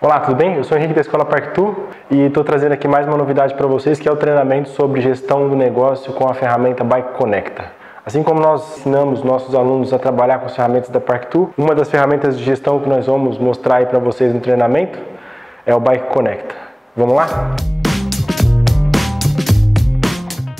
Olá, tudo bem? Eu sou Henrique da Escola Parktu e estou trazendo aqui mais uma novidade para vocês que é o treinamento sobre gestão do negócio com a ferramenta Bike Conecta. Assim como nós ensinamos nossos alunos a trabalhar com as ferramentas da Parktu, uma das ferramentas de gestão que nós vamos mostrar aí para vocês no treinamento é o Bike Conecta. Vamos lá?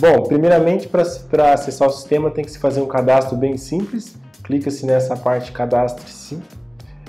Bom, primeiramente para acessar o sistema tem que se fazer um cadastro bem simples. Clica-se nessa parte cadastre-se.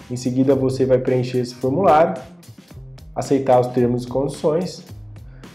Em seguida você vai preencher esse formulário, aceitar os termos e condições.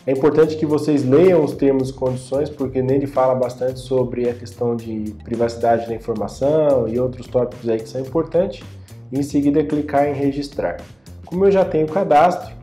É importante que vocês leiam os termos e condições, porque nele fala bastante sobre a questão de privacidade da informação e outros tópicos aí que são importantes. E em seguida clicar em registrar. Como eu já tenho cadastro,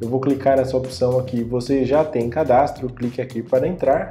eu vou clicar nessa opção aqui, você já tem cadastro, clique aqui para entrar.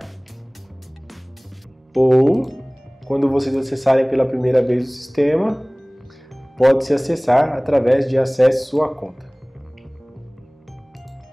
Ou, quando vocês acessarem pela primeira vez o sistema, pode-se acessar através de acesse sua conta.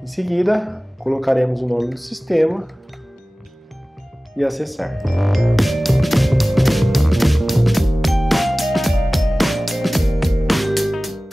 Em seguida, colocaremos o nome do sistema e acessar.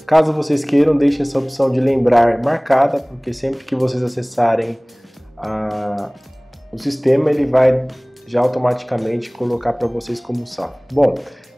Caso vocês queiram, deixe essa opção de lembrar marcada, porque sempre que vocês acessarem a, o sistema, ele vai já automaticamente colocar para vocês como salvo. Bom,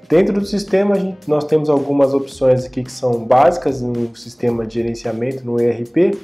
dentro do sistema nós temos algumas opções aqui que são básicas no sistema de gerenciamento, no ERP,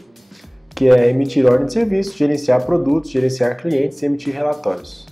que é emitir ordem de serviço, gerenciar produtos, gerenciar clientes e emitir relatórios.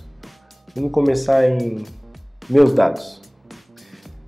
Vamos começar em meus dados.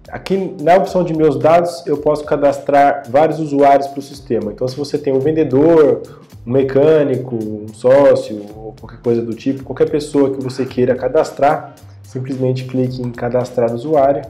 Aqui na opção de meus dados eu posso cadastrar vários usuários para o sistema. Então se você tem um vendedor, um mecânico, um sócio ou qualquer coisa do tipo, qualquer pessoa que você queira cadastrar, simplesmente clique em cadastrar usuário,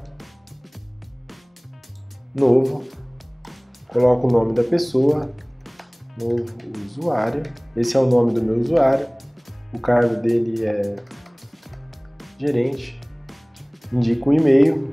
novo, coloco o nome da pessoa, novo usuário, esse é o nome do meu usuário, o cargo dele é gerente, indico o um e-mail,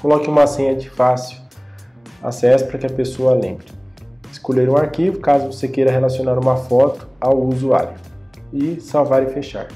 Coloque uma senha de fácil acesso para que a pessoa lembre. Escolher um arquivo caso você queira relacionar uma foto ao usuário e salvar e fechar.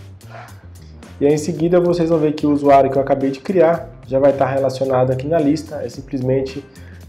E aí em seguida vocês vão ver que o usuário que eu acabei de criar já vai estar relacionado aqui na lista, é simplesmente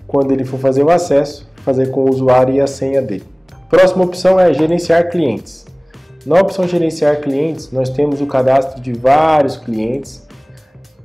quando ele for fazer o acesso, fazer com o usuário e a senha dele. Próxima opção é gerenciar clientes. Na opção gerenciar clientes, nós temos o cadastro de vários clientes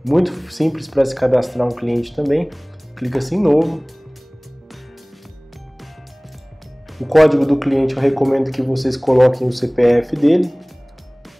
muito simples para se cadastrar um cliente também. Clica-se em novo. O código do cliente eu recomendo que vocês coloquem o CPF dele.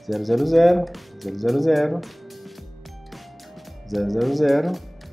000 000 000 000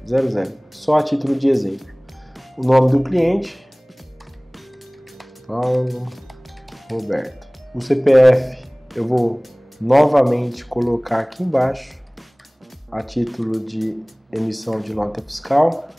00. Só a título de exemplo. O nome do cliente. Paulo Roberto. O CPF eu vou novamente colocar aqui embaixo a título de emissão de nota fiscal,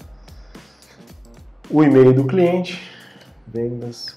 o e-mail do cliente, vendas.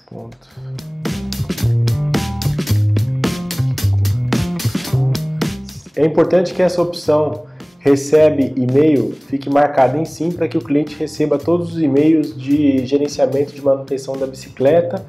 É importante que essa opção recebe e-mail fique marcada em sim para que o cliente receba todos os e-mails de gerenciamento de manutenção da bicicleta,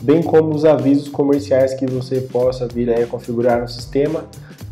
bem como os avisos comerciais que você possa vir a configurar no sistema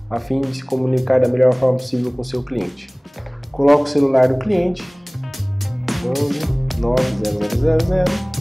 a fim de se comunicar da melhor forma possível com o seu cliente. Coloque o celular do cliente, 11 9000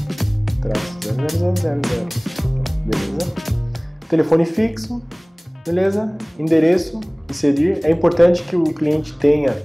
beleza? Telefone fixo, beleza? Endereço, inserir. É importante que o cliente tenha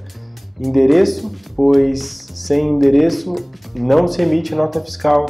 endereço, pois sem endereço não se emite nota fiscal.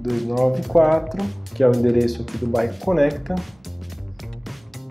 294, que é o endereço aqui do Bike Conecta.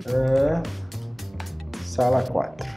Ah, sala 4.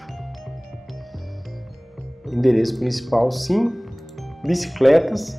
Endereço principal, sim. Bicicletas.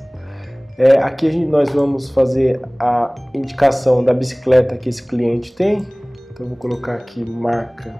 É, aqui gente, nós vamos fazer a indicação da bicicleta que esse cliente tem. Então vou colocar aqui marca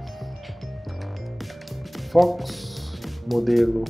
Fox, modelo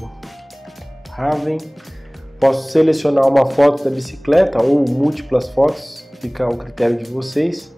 Raven. Posso selecionar uma foto da bicicleta ou múltiplas fotos, fica ao critério de vocês.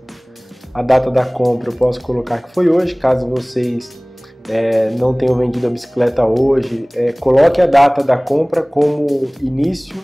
A data da compra eu posso colocar que foi hoje, caso vocês é, não tenham vendido a bicicleta hoje, é, coloque a data da compra como início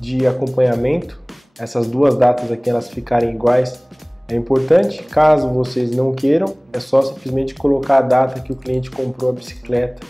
de acompanhamento. Essas duas datas aqui elas ficarem iguais é importante. Caso vocês não queiram, é só simplesmente colocar a data que o cliente comprou a bicicleta.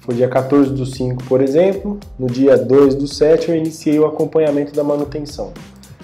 Foi dia 14 do 5, por exemplo. No dia 2 do 7 eu iniciei o acompanhamento da manutenção.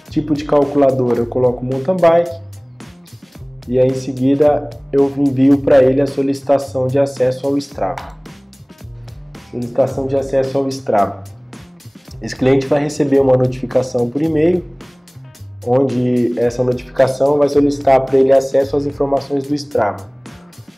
Tipo de calculadora eu coloco mountain bike e aí em seguida eu envio para ele a solicitação de acesso ao Strava. Solicitação de acesso ao Strava. Esse cliente vai receber uma notificação por e-mail onde essa notificação vai solicitar para ele acesso às informações do Strava.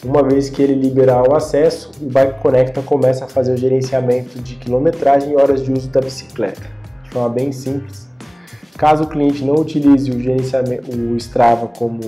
Uma vez que ele liberar o acesso, o Bike Conecta começa a fazer o gerenciamento de quilometragem e horas de uso da bicicleta, de forma bem simples. Caso o cliente não utilize o, gerenciamento, o Strava como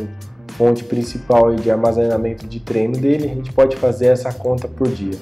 fonte principal de armazenamento de treino dele, a gente pode fazer essa conta por dia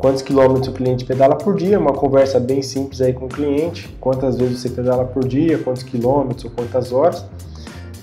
quantos quilômetros o cliente pedala por dia, uma conversa bem simples aí com o cliente, quantas vezes você pedala por dia, quantos quilômetros ou quantas horas.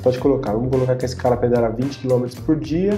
Pode colocar, vamos colocar que esse cara pedala 20 quilômetros por dia,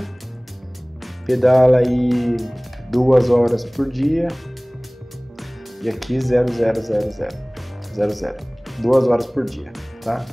pedala aí duas horas por dia, e aqui 0000, 00, duas horas por dia, tá?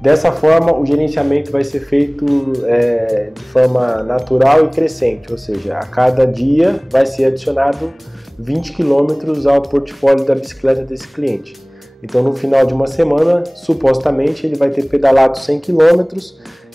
Dessa forma, o gerenciamento vai ser feito é, de forma natural e crescente, ou seja, a cada dia vai ser adicionado 20 km ao portfólio da bicicleta desse cliente. Então, no final de uma semana, supostamente ele vai ter pedalado 100 km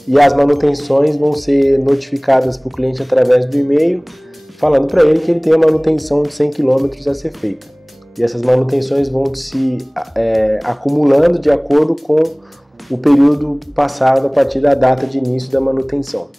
e as manutenções vão ser notificadas para o cliente através do e-mail, falando para ele que ele tem a manutenção de 100 km a ser feita. E essas manutenções vão se é, acumulando de acordo com o período passado a partir da data de início da manutenção.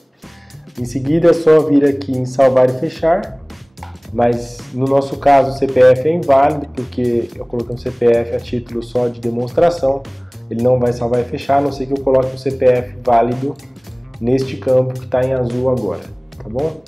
Em seguida é só vir aqui em salvar e fechar mas no nosso caso o CPF é inválido porque eu coloquei um CPF a título só de demonstração, ele não vai salvar e fechar, a não ser que eu coloque um CPF válido neste campo que está em azul agora, tá bom?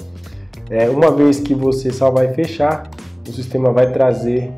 É, uma vez que você salvar e fechar, o sistema vai trazer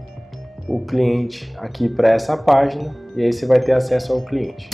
o cliente aqui para essa página e aí você vai ter acesso ao cliente.